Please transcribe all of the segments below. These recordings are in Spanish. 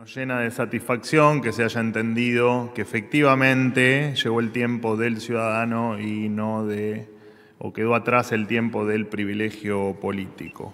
Nos llena de satisfacción que se haya entendido que efectivamente llegó el tiempo del ciudadano y no de, o quedó atrás el tiempo del privilegio político.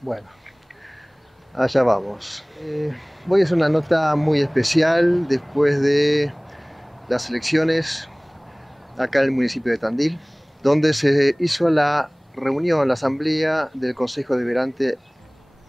Bueno, allá vamos. Eh, voy a hacer una nota muy especial después de las elecciones acá en el municipio de Tandil, donde se hizo la reunión, la asamblea del Consejo Deliberante,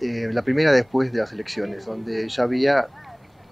eh, la primera después de las elecciones, donde ya había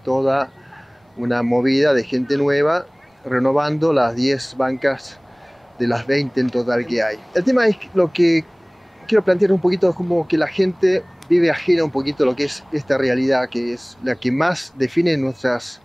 toda una movida de gente nueva renovando las 10 bancas de las 20 en total que hay. El tema es lo que quiero plantear un poquito es como que la gente vive ajena un poquito lo que es esta realidad, que es la que más define nuestras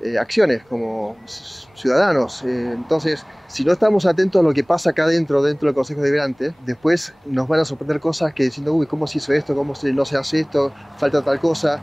eh, acciones como ciudadanos. Eh, entonces, si no estamos atentos a lo que pasa acá dentro, dentro del Consejo Deliberante, después nos van a sorprender cosas que diciendo, uy, ¿cómo se hizo esto? ¿Cómo se, no se hace esto? Falta tal cosa.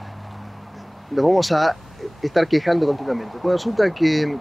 Nos vamos a estar quejando continuamente. Pues resulta que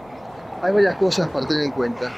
hay varias cosas para tener en cuenta.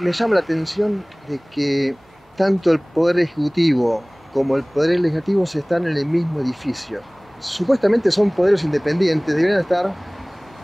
Me llama la atención de que tanto el Poder Ejecutivo como el Poder Legislativo están en el mismo edificio. Supuestamente son poderes independientes, deberían estar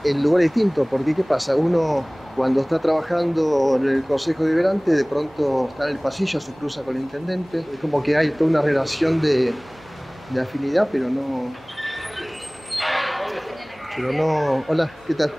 en lugares distintos, porque ¿qué pasa? Uno cuando está trabajando en el Consejo Deliberante, de pronto está en el pasillo, se cruza con el intendente, es como que hay toda una relación de, de afinidad, pero no... Pero no... Hola, ¿qué tal?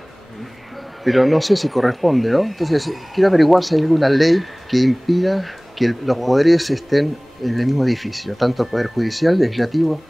Pero no sé si corresponde, ¿no? Entonces, quiero averiguar si hay alguna ley que impida que los poderes estén en el mismo edificio, tanto el Poder Judicial, Legislativo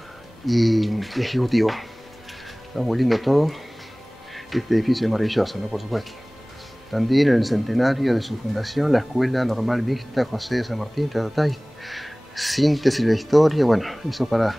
y Ejecutivo. Está muy todo. Este edificio es maravilloso, ¿no? Por supuesto. Tandil, en el centenario de su fundación, la Escuela Normal Mixta José de San Martín, Tatatay, síntesis de la historia, bueno, eso para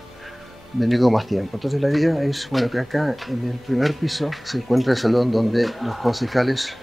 venir con más tiempo. Entonces la idea es, bueno, que acá en el primer piso se encuentra el salón donde los concejales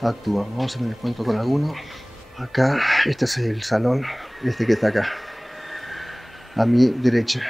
actúan. Vamos a ver, les cuento con alguno. Acá, este es el salón, este que está acá, a mi derecha.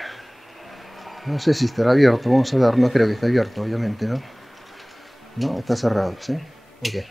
No sé si estará abierto, vamos a ver, no creo que esté abierto, obviamente, ¿no? No, está cerrado, ¿sí? Ok.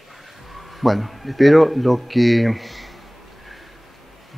Bueno, espero lo que...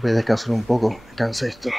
Voy a descansar un poco, cansa esto.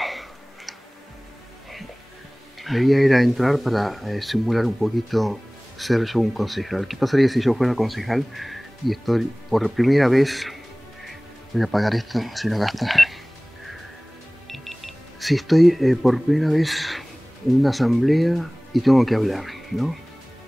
Me voy a ir a entrar para eh, simular un poquito ser yo un concejal. ¿Qué pasaría si yo fuera concejal y estoy por primera vez... Voy a apagar esto, si no gasta. Si estoy eh, por primera vez en una asamblea y tengo que hablar, ¿no?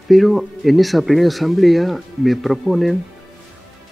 Pero en esa primera asamblea me proponen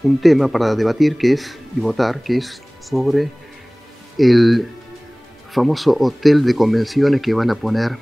un tema para debatir que es y votar, que es sobre el famoso hotel de convenciones que van a poner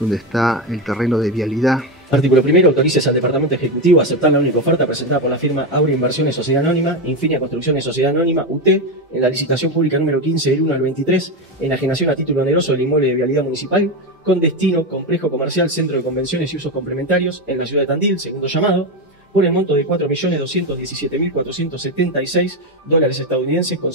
donde está el terreno de vialidad. Artículo primero, autorices al Departamento Ejecutivo a aceptar la única oferta presentada por la firma Aura Inversiones Sociedad Anónima, Infinia Construcciones Sociedad Anónima, UT, en la licitación pública número 15 del 1 al 23, enajenación a título oneroso del inmueble de vialidad municipal, con destino complejo comercial, centro de convenciones y usos complementarios en la ciudad de Tandil, segundo llamado, por el monto de 4.217.476 dólares estadounidenses con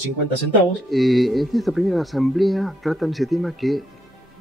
50 centavos. Eh, en esta primera asamblea tratan ese tema que,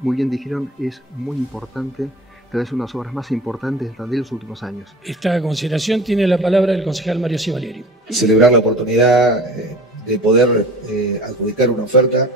muy bien dijeron, es muy importante tal vez una de las obras más importantes de los últimos años. Esta consideración tiene la palabra el concejal Mario Civalieri. Celebrar la oportunidad eh, de poder eh, adjudicar una oferta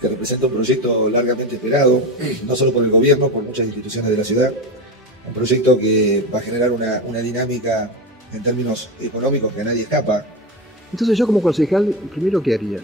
que representa un proyecto largamente esperado, no solo por el gobierno, por muchas instituciones de la ciudad, un proyecto que va a generar una, una dinámica en términos económicos que a nadie escapa. Entonces yo como concejal, primero, ¿qué haría?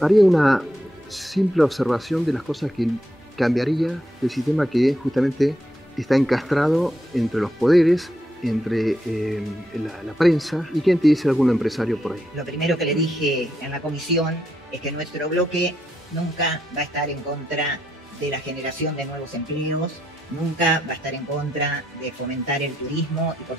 Haría una simple observación de las cosas que cambiaría el sistema que justamente está encastrado entre los poderes, entre eh, la, prensa y quién te dice algún empresario por ahí. Lo primero que le dije en la comisión es que nuestro bloque nunca va a estar en contra de la generación de nuevos empleos, nunca va a estar en contra de fomentar el turismo y por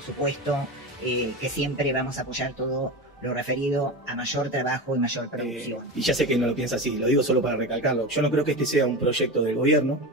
supuesto eh, que siempre vamos a apoyar todo lo referido a mayor trabajo y mayor producción. Eh, y ya sé que no lo piensa así, lo digo solo para recalcarlo. Yo no creo que este sea un proyecto del gobierno,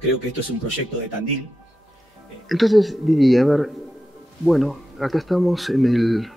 creo que esto es un proyecto de Tandil, entonces diría, a ver, bueno, acá estamos en, el,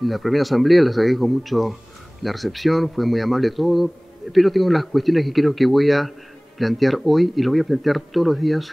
la primera asamblea, les agradezco mucho la recepción, fue muy amable todo, pero tengo las cuestiones que creo que voy a plantear hoy y lo voy a plantear todos los días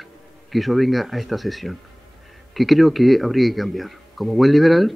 que yo venga a esta sesión, que creo que habría que cambiar. Como buen liberal,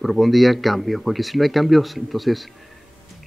propondría cambios, porque si no hay cambios, entonces,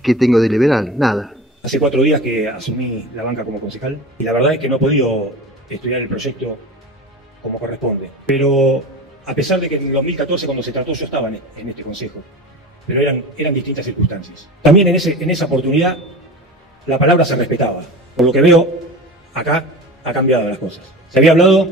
¿qué tengo de liberal? Nada. Hace cuatro días que asumí la banca como concejal y la verdad es que no he podido estudiar el proyecto como corresponde. Pero a pesar de que en 2014 cuando se trató yo estaba en este consejo, pero eran, eran distintas circunstancias. También en, ese, en esa oportunidad la palabra se respetaba. Por lo que veo, acá ha cambiado las cosas. Se había hablado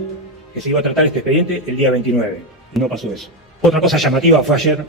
que se iba a tratar este expediente el día 29 y no pasó eso. Otra cosa llamativa fue ayer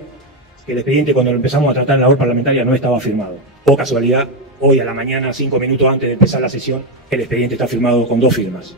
que el expediente cuando lo empezamos a tratar en la labor parlamentaria no estaba firmado. O casualidad, hoy a la mañana, cinco minutos antes de empezar la sesión, el expediente está firmado con dos firmas.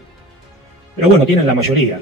Pero bueno, tienen la mayoría.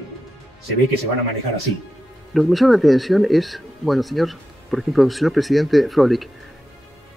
Se ve que se van a manejar así. Lo que me llama la atención es, bueno, señor, por ejemplo, señor presidente Frolic,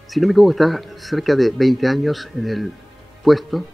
si no me equivoco, está cerca de 20 años en el puesto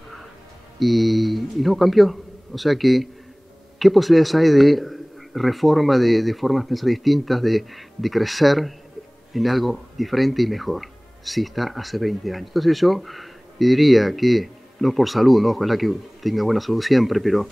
y, no cambió. O sea que, ¿qué posibilidades hay de reforma, de, formas de pensar distintas, de, de crecer en algo diferente y mejor? Si está hace 20 años. Entonces yo diría que, no por salud, ¿no? ojalá que tenga buena salud siempre, pero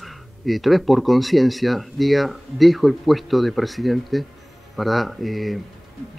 eh, tal vez por conciencia, diga, dejo el puesto de presidente para eh,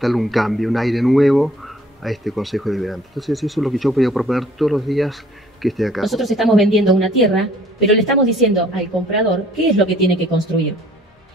darle un cambio, un aire nuevo a este Consejo Deliberante. Entonces eso es lo que yo voy a proponer todos los días que esté acá. Nosotros estamos vendiendo una tierra, pero le estamos diciendo al comprador qué es lo que tiene que construir.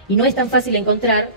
Y no es tan fácil encontrar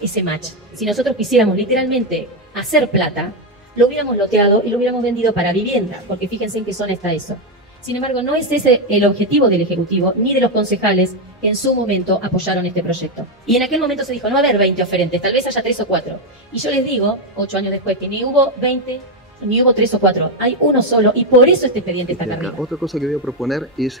ese match. Si nosotros quisiéramos literalmente hacer plata, lo hubiéramos loteado y lo hubiéramos vendido para vivienda, porque fíjense en qué zona está eso. Sin embargo, no es ese el objetivo del Ejecutivo ni de los concejales que en su momento apoyaron este proyecto. Y en aquel momento se dijo, no va a haber 20 oferentes, tal vez haya 3 o 4. Y yo les digo, 8 años después, que ni hubo 20 ni hubo 3 o 4, hay uno solo y por eso este expediente está acá arriba. Otra cosa que voy a proponer es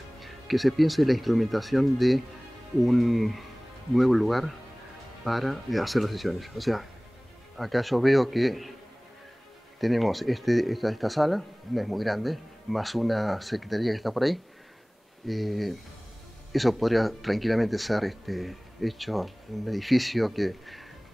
que se piense en la instrumentación de un nuevo lugar para eh, hacer las sesiones. O sea, acá yo veo que tenemos este, esta, esta sala, no es muy grande, más una secretaría que está por ahí. Eh, eso podría tranquilamente ser este, hecho en un edificio que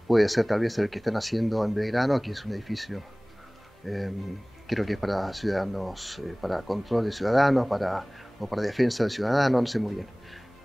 puede ser tal vez el que están haciendo en Belgrano, que es un edificio, em, creo que es para ciudadanos, eh, para control de ciudadanos, para, o para defensa del ciudadano, no sé muy bien.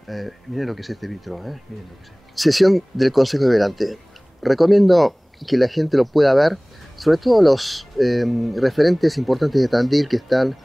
Eh, miren lo que es este vitro, eh, miren lo que es. Sesión del Consejo Deliberante. Recomiendo que la gente lo pueda ver, sobre todo los em, referentes importantes de Tandil que están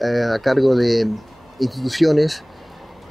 eh, a cargo de instituciones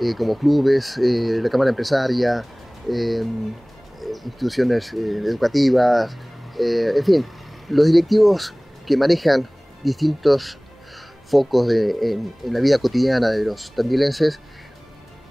eh, como clubes, eh, la Cámara Empresaria, instituciones educativas, en fin, los directivos que manejan distintos focos en, la vida cotidiana de los tandilenses,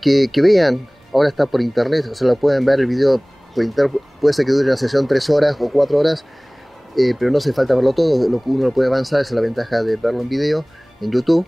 que, vean, ahora está por internet, o sea, lo pueden ver el video por internet, puede ser que dure una sesión tres horas o cuatro horas, pero no hace falta verlo todo, lo que uno lo puede avanzar, es la ventaja de verlo en video en YouTube.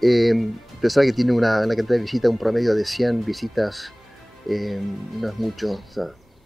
Eh, pensar que tiene una, cantidad de visitas, un promedio de 100 visitas, em, no es mucho.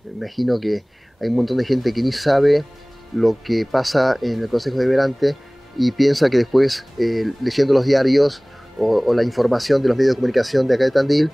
imagino que hay un montón de gente que ni sabe lo que pasa en el Consejo Deliberante y piensa que después, eh, leyendo los diarios o, la información de los medios de comunicación de acá de Tandil,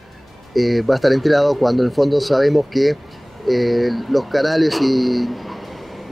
eh, va a estar enterado cuando en el fondo sabemos que eh, los canales y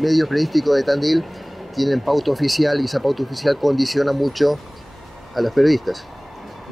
medios periodísticos de Tandil tienen pauta oficial y esa pauta oficial condiciona mucho a los periodistas.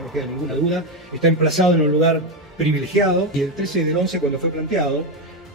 No queda ninguna duda, está emplazado en un lugar privilegiado y el 13 del 11 cuando fue planteado,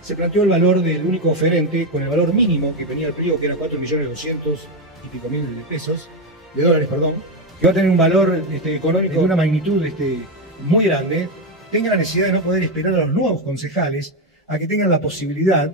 se planteó el valor del único oferente con el valor mínimo que venía el periodo, que era 4.200.000 y pico mil de pesos, de dólares, perdón, que va a tener un valor este, económico de una magnitud este, muy grande, tenga la necesidad de no poder esperar a los nuevos concejales a que tengan la posibilidad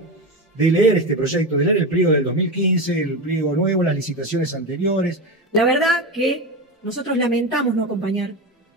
de leer este proyecto, de leer el pliego del 2015, el pliego nuevo, las licitaciones anteriores. La verdad que nosotros lamentamos no acompañar,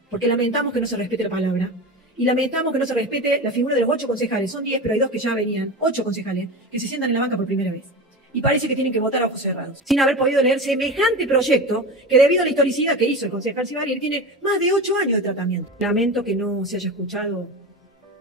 porque lamentamos que no se respete la palabra. Y lamentamos que no se respete la figura de los ocho concejales. Son diez, pero hay dos que ya venían, ocho concejales, que se sientan en la banca por primera vez. Y parece que tienen que votar a ojos cerrados, sin haber podido leer semejante proyecto que debido a la historicidad que hizo el concejal Sibarier tiene más de ocho años de tratamiento. Lamento que no se haya escuchado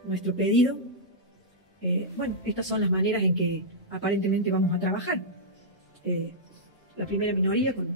nuestro pedido. Eh, bueno, estas son las maneras en que aparentemente vamos a trabajar. Eh, la primera minoría con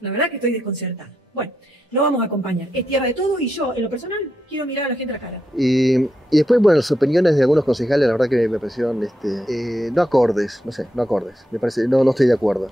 la verdad que estoy desconcertada. Bueno, lo vamos a acompañar. Es tierra de todo y yo, en lo personal, quiero mirar a la gente a la cara. Y, después, bueno, las opiniones de algunos concejales, la verdad que me, parecieron este, eh, no acordes, no sé, no acordes. Me parece, no, no estoy de acuerdo.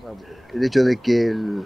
El hecho de que el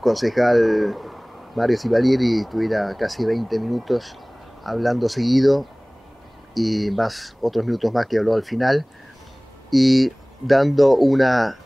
concejal Mario Sivalieri estuviera casi 20 minutos hablando seguido y más otros minutos más que habló al final y dando una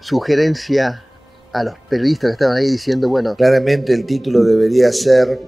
sugerencia a los periodistas que estaban ahí diciendo, bueno... Claramente el título debería ser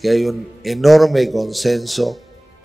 que hay un enorme consenso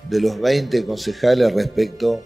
de los 20 concejales respecto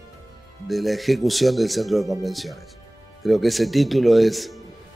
de la ejecución del centro de convenciones. Creo que ese título es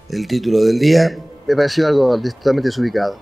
el título del día. Me pareció algo totalmente desubicado.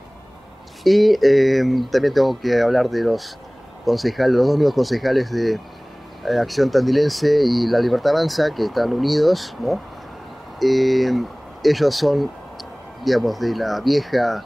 Y eh, también tengo que hablar de los los dos nuevos concejales de eh, Acción Tandilense y La Libertad Avanza, que están unidos, ¿no? Eh, ellos son, digamos, de la vieja,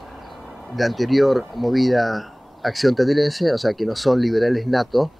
de anterior movida Acción Tandilense, o sea, que no son liberales nato,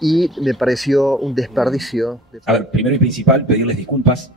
y me pareció un desperdicio. A ver, primero y principal, pedirles disculpas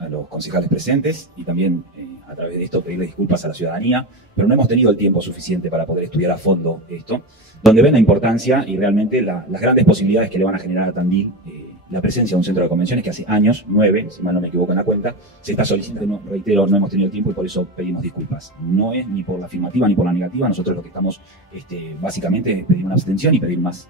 a los concejales presentes y también eh, a través de esto pedirles disculpas a la ciudadanía, pero no hemos tenido el tiempo suficiente para poder estudiar a fondo esto, donde ven la importancia y realmente las grandes posibilidades que le van a generar a Tandil eh, la presencia de un centro de convenciones que hace años, nueve, si mal no me equivoco en la cuenta, se está solicitando, reitero, no hemos tenido tiempo y por eso pedimos disculpas. No es ni por la afirmativa ni por la negativa, nosotros lo que estamos este, básicamente es pedir una abstención y pedir más,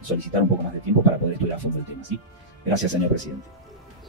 solicitar un poco más de tiempo para poder estudiar a fondo el tema, ¿sí? Gracias, señor presidente.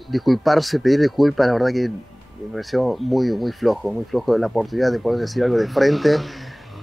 Disculparse, pedir disculpas, la verdad que me pareció muy, muy flojo, muy flojo la oportunidad de poder decir algo de frente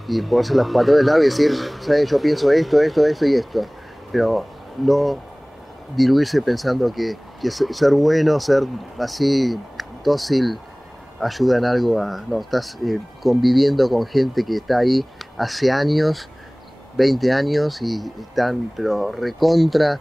y poderse las patones largas y decir, ¿sabes? yo pienso esto, esto, esto y esto, pero no diluirse pensando que, ser bueno, ser así dócil, ayuda en algo a... No, estás eh, conviviendo con gente que está ahí hace años, 20 años, y están pero recontra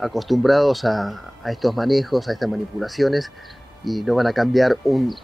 acostumbrados a, a estos manejos, a estas manipulaciones, y no van a cambiar un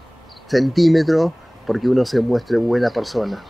centímetro porque uno se muestre buena persona.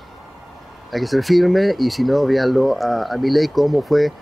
Hay que ser firme y si no, véanlo a, a ley cómo fue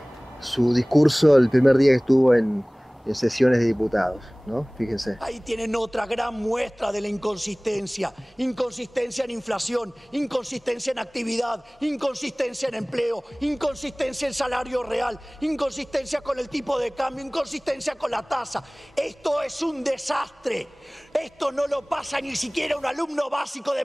su discurso el primer día que estuvo en, en sesiones de diputados, ¿no? Fíjense. Ahí tienen otra gran muestra de la inconsistencia. Inconsistencia en inflación, inconsistencia en actividad, inconsistencia en empleo, inconsistencia en salario real, inconsistencia con el tipo de cambio, inconsistencia con la tasa. Esto es un desastre. Esto no lo pasa ni siquiera un alumno básico de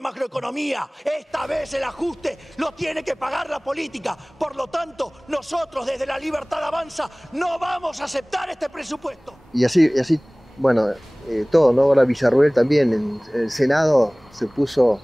macroeconomía. Esta vez el ajuste lo tiene que pagar la política. Por lo tanto, nosotros desde la Libertad Avanza no vamos a aceptar este presupuesto. Y así, y así bueno, eh, todo, ¿no? Ahora Villarruel también en el Senado se puso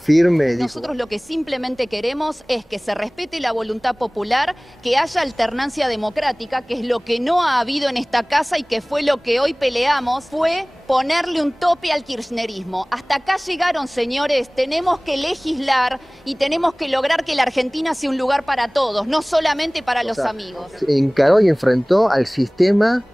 firme. Nosotros lo que simplemente queremos es que se respete la voluntad popular, que haya alternancia democrática, que es lo que no ha habido en esta casa y que fue lo que hoy peleamos, fue ponerle un tope al kirchnerismo. Hasta acá llegaron, señores, tenemos que legislar y tenemos que lograr que la Argentina sea un lugar para todos, no solamente para los amigos. Encaró y enfrentó al sistema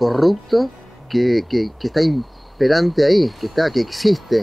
corrupto que, que, que está imperante ahí, que está, que existe.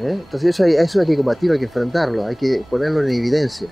¿eh? Entonces eso hay, eso hay que combatirlo, hay que enfrentarlo, hay que ponerlo en evidencia.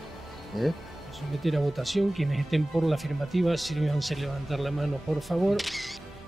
¿eh? Someter a votación, quienes estén por la afirmativa, sírvanse levantar la mano, por favor.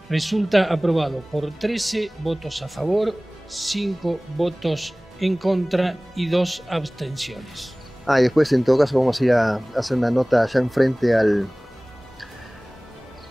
Resulta aprobado por 13 votos a favor, 5 votos en contra y 2 abstenciones. Ah, y después en todo caso vamos a ir a hacer una nota allá enfrente al,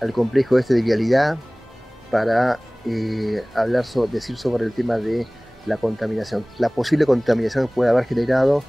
al complejo este de vialidad para eh, hablar decir sobre el tema de la contaminación, la posible contaminación que puede haber generado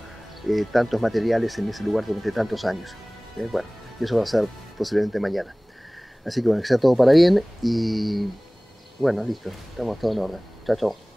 eh, tantos materiales en ese lugar durante tantos años. ¿eh? bueno, eso va a ser posiblemente mañana. Así que bueno, que sea todo para bien y bueno, listo, estamos todo en orden. Chao, chao.